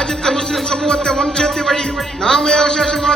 രാജ്യത്തെ മുസ്ലിം സമൂഹത്തെ വംശത്തെ വഴി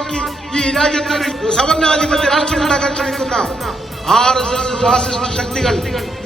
നാമയാവശേഷമാക്കി ഈ രാജ്യത്തൊരു സവർണാധിപത്യ രാഷ്ട്രം ഉണ്ടാക്കാൻ ശ്രമിക്കുന്ന എസ് ഫാസിസ്റ്റ് ശക്തികൾ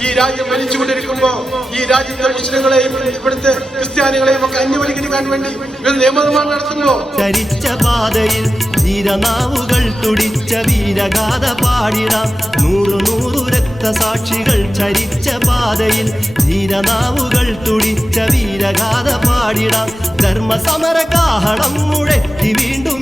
ഈ രാജ്യം ഭരിച്ചുകൊണ്ടിരിക്കുമ്പോ ഈ രാജ്യത്തെ മുസ്ലിങ്ങളെയും ഇവിടുത്തെ ക്രിസ്ത്യാനികളെയും ഒക്കെ അന്യവൽക്കരിക്കാൻ വേണ്ടി നിയമനിർമ്മാണം നടത്തുമ്പോ ചരിച്ച പാതയിൽ ധീരനാവുകൾ തുടിച്ച വീരഗാഥ പാടിടാം. നൂറു നൂറു രക്തസാക്ഷികൾ ചരിച്ച പാതയിൽ ധീരനാവുകൾ തുടിച്ച വീരഗാഥ പാടിടാം. ധർമ്മസമര കാഹളം മുഴക്കി വീണ്ടും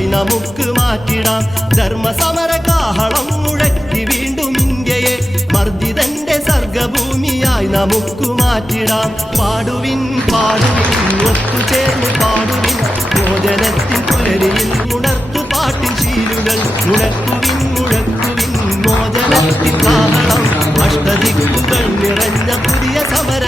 സർഗഭൂമിയായി നമുക്ക് മാറ്റിടാം. ധർമ്മസമര കാഹളം മുഴക്കി വീണ്ടും ഇന്ത്യയെ മർദ്ദിതന്റെ സർഗഭൂമിയായി നമുക്ക് മാറ്റിടാം. പാടുവിൻ പാടുവിൻ ഒത്തുചേർന്ന് പാടുവിൻ. മോചനത്തിൻ പുലരിയിൽ ഉണർത്തു പാട്ടിൻ ശീലുകൾ. മുഴക്കുവിൻ മുഴക്കുവിൻ മോചനത്തിൻ കാഹളം. അഷ്ടദിക്കുകൾ നിറഞ്ഞ പുതിയ സമര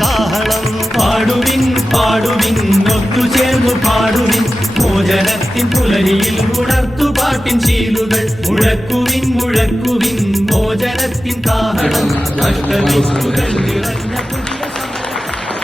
കാഹളം പാടുവിൻ പാടുവിൻ ഒത്തുചേർന്ന് പാടുവിൻ. മോചനത്തിൻ പുലരിയിൽ ഉണർത്തു പാട്ടിൻ ശീലുകൾ. മുഴക്കുവിൻ മുഴക്കുവിൻ മോചനത്തിൻ കാഹളം. അഷ്ടദിക്കുകൾ നിറഞ്ഞ